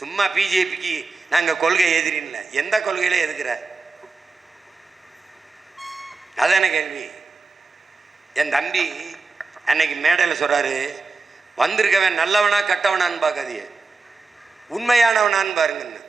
சும்மா பிஜேபிக்கு நாங்க கொள்கை எதிரின்ல. எந்த கொள்கையில எதுக்குற? அதான கேள்வி. என் தம்பி அன்னைக்கு மேடையில் சொல்றாரு வந்திருக்கவன் நல்லவனா கெட்டவனான்னு பார்க்காதிய உண்மையானவனான்னு பாருங்கன்னு.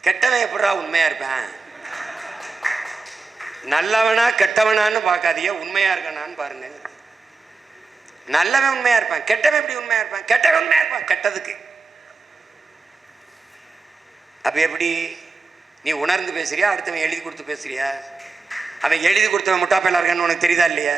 கெட்டவன் எப்படா உண்மையா இருப்பேன்? நல்லவனா கெட்டவனான்னு பார்க்காதிய உண்மையா இருக்கானான்னு பாருங்க. நல்லவன் உண்மையா இருப்பான் கெட்டவன் எப்படி உண்மையா இருப்பான்? கெட்டவன் உண்மையா இருப்பான் கெட்டதுக்கு. அப்போ எப்படி? நீ உணர்ந்து பேசுறியா? அடுத்தவன் எழுதி கொடுத்து பேசுறியா? அவன் எழுதி கொடுத்தவன் முட்டாப்பையில் இருக்கான்னு உனக்கு தெரியுதா இல்லையா?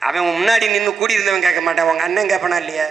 அவன் முன்னாடி நின்று கூடி இருந்தவன் கேட்க மாட்டான். அவங்க அண்ணன் கேட்பானா இல்லையா?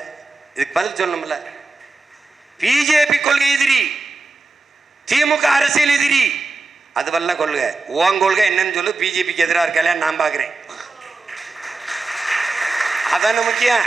இதுக்கு பதில் சொல்லணும்ல. பிஜேபி கொள்கை எதிரி திமுக அரசியல் எதிரி. அதுவல்ல கொள்கை. உன் கொள்கை என்னன்னு சொல்லு. பிஜேபிக்கு எதிராக இருக்கல நான் பார்க்குறேன். அதான முக்கியம்.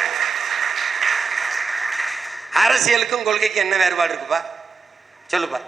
அரசியலுக்கும் கொள்கைக்கும் என்ன வேறுபாடு இருக்குப்பா? சொல்லுப்பா.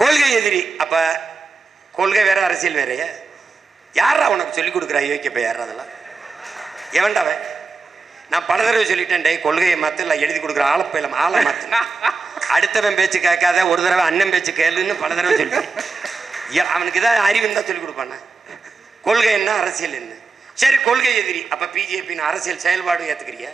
கொள்கை எதிரி. அப்ப கொள்கை வேற அரசியல் வேறைய? யாரா உனக்கு சொல்லிக் கொடுக்குறா? யோகிக்கப்ப யாரா அதெல்லாம்? எவன்டாவன் நான் பல தடவை சொல்லிட்டேன் டே கொள்கையை மாத்து இல்லை எழுதி கொடுக்குற ஆளப்பையில ஆளை மாத்து. அடுத்தவன் பேச்சு கேட்காத ஒரு தடவை அண்ணன் பேச்சு கேளுன்னு பல தடவை சொல்லிட்டேன். ஏன் அவனுக்கு தான் அறிவு தான் சொல்லிக் கொடுப்பானா? கொள்கை என்ன அரசியல் என்ன? சரி கொள்கை எதிரி. அப்ப பிஜேபியின் அரசியல் செயல்பாடு ஏத்துக்கிறியா?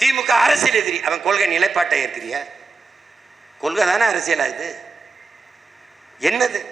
திமுக அரசியல் எதிரி. அவன் கொள்கை நிலைப்பாட்டை ஏற்கிறியா கொள்கை தானே அரசியலா இது? என்னது?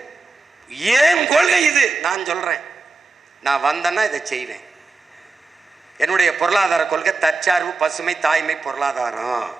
ஏன் கொள்கை இது? நான் சொல்கிறேன் நான் வந்தேன்னா இதை செய்வேன். என்னுடைய பொருளாதார கொள்கை தற்சார்பு பசுமை தாய்மை பொருளாதாரம்.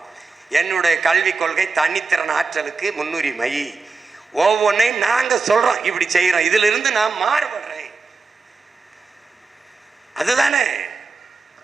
என்னுடைய கல்வி கொள்கை தனித்திறன் ஆற்றலுக்கு முன்னுரிமை. ஒவ்வொன்றையும் நாங்கள் சொல்கிறோம் இப்படி செய்கிறோம் இதிலிருந்து நான் மாறுபடுறேன். அதுதானே.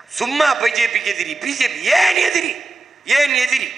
சும்மா பிஜேபிக்கு எதிரி. பிஜேபி ஏன் எதிரி? ஏன் எதிரி?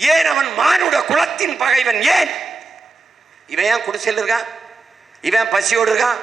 ஏன் அவன் மானுட குலத்தின் பகைவன் ஏன்? இவன் ஏன் குடிசையில் இருக்கான்? இவன் பசியோடு இருக்கான்?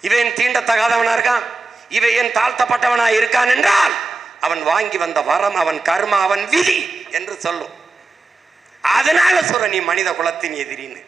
இவன் தீண்டத்தகாதவனா இருக்கான்? இவன் ஏன் தாழ்த்தப்பட்டவனா இருக்கான் என்றால் அவன் வாங்கி வந்த வரம் அவன் கர்மா அவன் விதி என்று சொல்லும். அதனால சொல்ற நீ மனித குலத்தின் எதிரின்னு.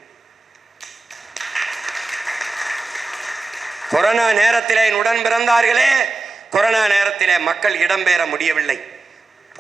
கொரோனா நேரத்திலே என் உடன் பிறந்தார்களே கொரோனா நேரத்திலே மக்கள் இடம்பெற முடியவில்லை.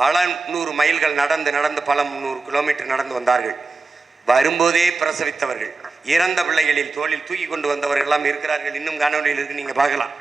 பல நூறு மைல்கள் நடந்து நடந்து பல முந்நூறு கிலோமீட்டர் நடந்து வந்தார்கள். வரும்போதே பிரசவித்தவர்கள். இறந்த பிள்ளைகளில் தோளில் தூக்கி கொண்டு வந்தவர்கள் எல்லாம் இருக்கிறார்கள். இன்னும் காணொலியில் இருக்கு நீங்கள் பார்க்கலாம்.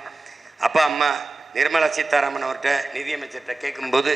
அப்பா அம்மா நிர்மலா சீதாராமன் அவர்கிட்ட நிதியமைச்சர்கிட்ட கேட்கும்போது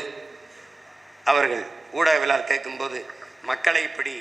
அவர்கள் ஊடகவியலாளர் கேட்கும்போது மக்களை இப்படி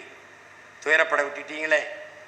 துயரப்பட விட்டுட்டீங்களே?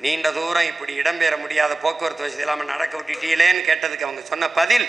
நீண்ட தூரம் இப்படி இடம்பெற முடியாத போக்குவரத்து வசதி இல்லாமல் நடக்க விட்டுட்டீங்களேன்னு கேட்டதுக்கு அவங்க சொன்ன பதில்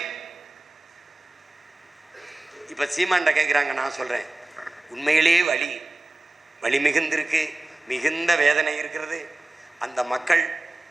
இப்போ சீமாண்ட கேட்குறாங்க நான் சொல்கிறேன் உண்மையிலேயே வழி வலி மிகுந்திருக்கு மிகுந்த வேதனை இருக்கிறது. அந்த மக்கள்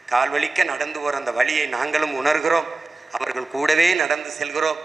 கால் வலிக்க நடந்து போகிற அந்த வழியை நாங்களும் உணர்கிறோம். அவர்கள் கூடவே நடந்து செல்கிறோம்.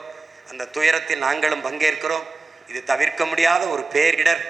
அந்த துயரத்தில் நாங்களும் பங்கேற்கிறோம். இது தவிர்க்க முடியாத ஒரு பேரிடர்.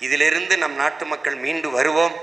இதிலிருந்து நம் நாட்டு மக்கள் மீண்டு வருவோம்.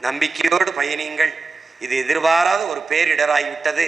நம்பிக்கையோடு பயணியுங்கள். இது எதிர்பாராத ஒரு பேரிடராகிவிட்டது.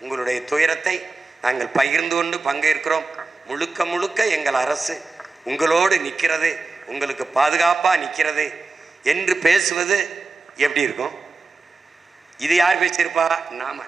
உங்களுடைய துயரத்தை நாங்கள் பகிர்ந்து கொண்டு பங்கேற்கிறோம். முழுக்க முழுக்க எங்கள் அரசு உங்களோடு நிற்கிறது உங்களுக்கு பாதுகாப்பாக நிற்கிறது என்று பேசுவது எப்படி இருக்கும்? இது யார் பேசியிருப்பா? நாம்.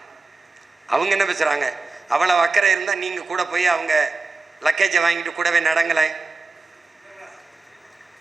அவங்க என்ன பேசுகிறாங்க அவ்வளோ அக்கறை இருந்தால் நீங்கள் கூட போய் அவங்க லக்கேஜை வாங்கிட்டு கூடவே நடங்களே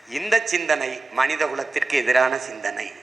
இந்த சிந்தனை மனித குலத்திற்கு எதிரான சிந்தனை.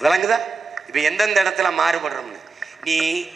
விளங்குதா? இப்போ எந்தெந்த இடத்துல மாறுபடுறோம்னு. நீ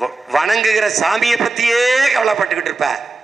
வ- வணங்குகிற சாமியை பற்றியே கவலைப்பட்டுக்கிட்டு இருப்ப.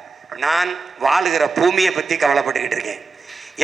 நான் வாழுகிற பூமியை பற்றி கவலைப்பட்டுக்கிட்டு இருக்கேன்.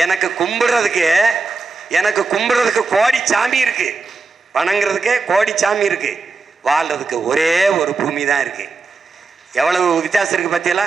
எனக்கு கும்பிடுறதுக்கு எனக்கு கும்பிடுறதுக்கு கோடி சாமி இருக்கு. வணங்குறதுக்கு கோடி சாமி இருக்கு. வாழ்றதுக்கு ஒரே ஒரு பூமி தான் இருக்கு. எவ்வளவு வித்தியாசம் இருக்கு பத்தியலா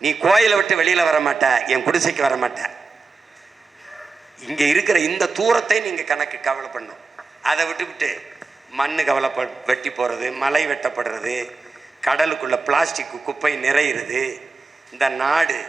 நீ கோயிலை விட்டு வெளியில் வர மாட்ட என் குடிசைக்கு வர மாட்ட. இங்கே இருக்கிற இந்த தூரத்தை நீங்கள் கணக்கு கவலை பண்ணும் அதை விட்டுவிட்டு மண்ணு கவலைப்ப வெட்டி போகிறது மலை வெட்டப்படுறது கடலுக்குள்ள பிளாஸ்டிக் குப்பை நிறையிறது இந்த நாடு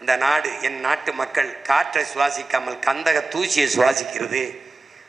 இந்த நாடு என் நாட்டு மக்கள் காற்றை சுவாசிக்காமல் கந்தக தூசியை சுவாசிக்கிறது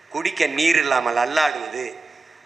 குடிக்க நீர் இல்லாமல் அல்லாடுவது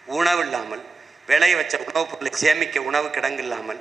உணவு இல்லாமல் விளைய வச்ச உணவுப் பொருளை சேமிக்க உணவு கிடங்கு இல்லாமல்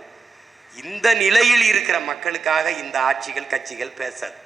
இந்த நிலையில் இருக்கிற மக்களுக்காக இந்த ஆட்சிகள் கட்சிகள் பேசாது.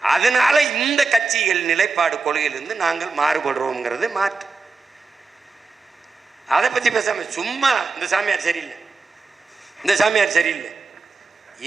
அதனால இந்த கட்சிகள் நிலைப்பாடு கொள்கையிலிருந்து நாங்கள் மாறுபடுறோங்கிறது மாற்று. அதை பத்தி பேசாம சும்மா இந்த சாமியார் சரியில்லை. இந்த சாமியார் சரியில்லை.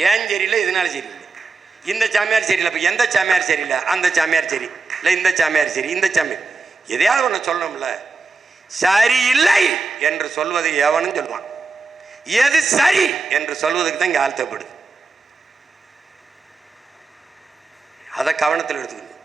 ஏன் சரியில்லை இதனால சரியில்லை? இந்த சாமியார் சரியில்லை இப்போ எந்த சாமியார் சரியில்லை? அந்த சாமியார் சரி இல்லை இந்த சாமியார் சரி இந்த சாமியார். எதையாவது ஒன்று சொல்லணும்ல. சரியில்லை என்று சொல்வது எவனும் சொல்லுவான் எது சரி என்று சொல்வதுக்கு தான் இங்கே ஆழ்த்தப்படுது. அதை கவனத்தில் எடுத்துக்கணும்.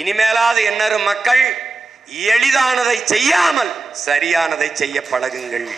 இனிமேலாவது எண்ணரும் மக்கள் எளிதானதை செய்யாமல் சரியானதை செய்ய பழகுங்கள்.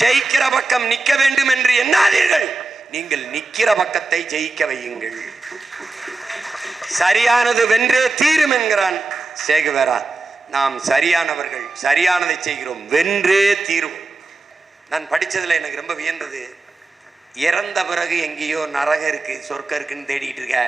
ஜெயிக்கிற பக்கம் நிற்க வேண்டும் என்று எண்ணாதீர்கள். நீங்கள் நிற்கிற பக்கத்தை ஜெயிக்க வையுங்கள். சரியானது வென்றே தீரும் என்கிறான் சேகுவேரா. நாம் சரியானவர்கள் சரியானதை செய்கிறோம் வென்றே தீரும். நான் படித்ததில் எனக்கு ரொம்ப வியந்தது. இறந்த பிறகு எங்கேயோ நரகம் இருக்கு சொர்க்கம் இருக்குன்னு தேடிட்டு இருக்க.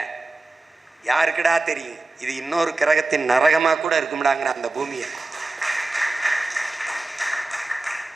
யாருக்குடா தெரியும்? இது இன்னொரு கிரகத்தின் நரகமாக கூட இருக்கும்டாங்கிற அந்த பூமியை.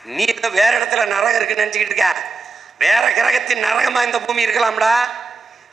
நீ ஏதோ வேற இடத்துல நரகம் இருக்குன்னு நினச்சிக்கிட்டு இருக்க. வேற கிரகத்தின் நரகமா இந்த பூமி இருக்கலாம்டா.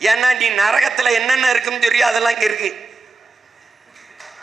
ஏன்னா நீ நரகத்துல என்னென்ன இருக்குன்னு தெரியும் அதெல்லாம் இங்க இருக்கு.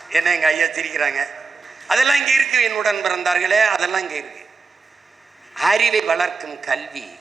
என்ன எங்க ஐயா சிரிக்கிறாங்க? அதெல்லாம் இங்க இருக்கு என்னுடன் பிறந்தார்களே அதெல்லாம் இங்க இருக்கு. அறிவை வளர்க்கும் கல்வி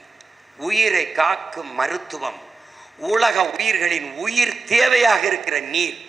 உயிரை காக்கும் மருத்துவம் உலக உயிர்களின் உயிர் தேவையாக இருக்கிற நீர்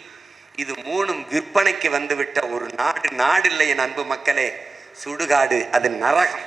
இது மூணும் விற்பனைக்கு வந்துவிட்ட ஒரு நாடு நாடு இல்லை என் அன்பு மக்களே. சுடுகாடு அது நரகம்.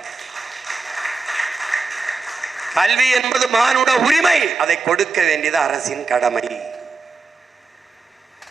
கல்வி என்பது மானுட உரிமை. அதை கொடுக்க வேண்டியது அரசின் கடமை.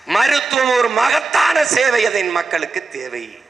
மருத்துவம் ஒரு மகத்தான சேவை அதன் மக்களுக்கு தேவை.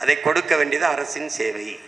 அதை கொடுக்க வேண்டியது அரசின் சேவை.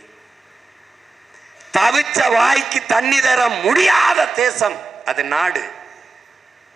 தவிச்ச வாய்க்கு தண்ணி தர முடியாத தேசம் அது நாடு.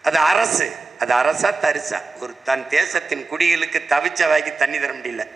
அது அரசு. அது அரசா தரிசா. ஒரு தன் தேசத்தின் குடிகளுக்கு தவிச்ச வாய்க்கு தண்ணி தர முடியல.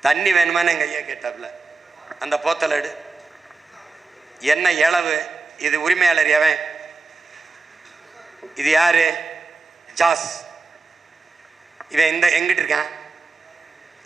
தண்ணி வேணுமான்னு எங்கள் ஐயா கேட்டாப்புல அந்த போத்தல் எடு. என்ன இளவு? இது உரிமையாளர் எவன்? இது யாரு? ஜாஸ். இவன் இந்த எங்கிட்டு இருக்கான்?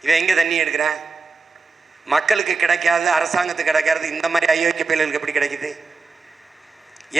இவன் எங்கே தண்ணி எடுக்கிறான்? மக்களுக்கு கிடைக்காது அரசாங்கத்துக்கு கிடைக்காது இந்த மாதிரி அயோக்கிய பயில்களுக்கு எப்படி கிடைக்குது?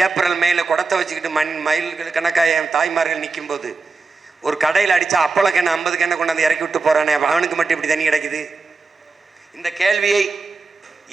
ஏப்ரல் மேல குடத்தை வச்சுக்கிட்டு மண் மயில்கள் கணக்காக என் தாய்மார்கள் நிற்கும்போது ஒரு கடையில் அடித்தா அப்பளக்கெண்ணை கண்ணை ஐம்பது கெண்ணை கொண்டாந்து இறக்கி விட்டு போகிறானே அவனுக்கு மட்டும் இப்படி தண்ணி கிடைக்குது? இந்த கேள்வியை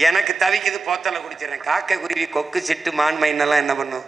எனக்கு தவிக்குது போத்தலை குடிச்சிடறேன். காக்கை குருவி கொக்கு சிட்டு மான் மயினெல்லாம் என்ன பண்ணும்?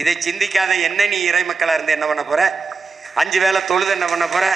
இதை சிந்திக்காத என்ன நீ இறை மக்களாக இருந்து என்ன பண்ண போகிற அஞ்சு வேளை தொழுது என்ன பண்ண போகிற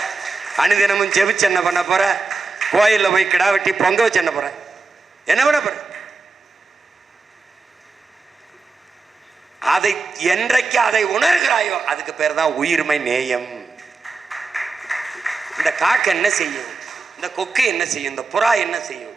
அனுதினமும் ஜெபிச்சு என்ன பண்ண போகிற கோயிலில் போய் கிடா வெட்டி பொங்க வச்சு என்ன போகிற என்ன பண்ண போகிறேன் அதை என்றைக்கு அதை உணர்கிறாயோ அதுக்கு பேர் தான் உயிர்மை நேயம். இந்த காக்கை என்ன செய்யும்? இந்த கொக்கு என்ன செய்யும்? இந்த புறா என்ன செய்யும்?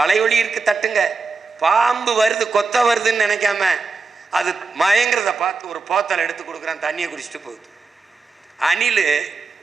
வலையொலி இருக்கு தட்டுங்க. பாம்பு வருது கொத்த வருதுன்னு நினைக்காம அது மயங்கிறத பார்த்து ஒரு போத்தல் எடுத்து கொடுக்குறான் தண்ணியை குடிச்சிட்டு போகுது. அணில்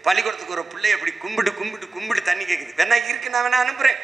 பள்ளிக்கூடத்துக்கு ஒரு பிள்ளை அப்படி கும்பிட்டு கும்பிட்டு கும்பிட்டு தண்ணி கேட்குது வேணா இருக்கு நான் வேணா அனுப்புகிறேன்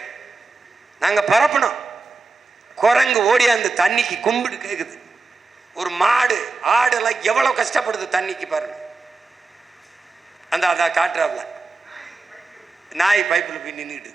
நாங்கள் பரப்பணும். குரங்கு ஓடி அந்த தண்ணிக்கு கும்பிட்டு கேட்குது ஒரு மாடு ஆடு எல்லாம் கஷ்டப்படுது தண்ணிக்கு பாருங்க. அந்த அதான் காட்டுறாப்ல. நாய் பைப்பில் போய் நின்றுக்கிட்டு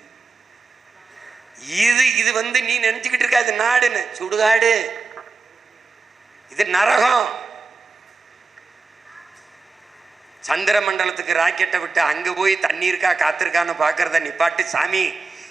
இது இது வந்து நீ நினச்சிக்கிட்டு இருக்க அது நாடுன்னு. சுடுகாடு. இது நரகம். சந்திர மண்டலத்துக்கு ராக்கெட்டை விட்டு அங்க போய் தண்ணி இருக்கா காத்திருக்கான்னு பாக்குறத நிப்பாட்டு சாமி.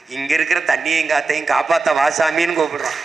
இங்க இருக்கிற தண்ணியையும் காத்தையும் காப்பாத்த வா சாமின்னு கூப்பிடுறான்.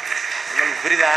உங்களுக்கு புரியுதா?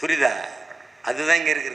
புரியுதா? அதுதான் இங்க இருக்கிறது.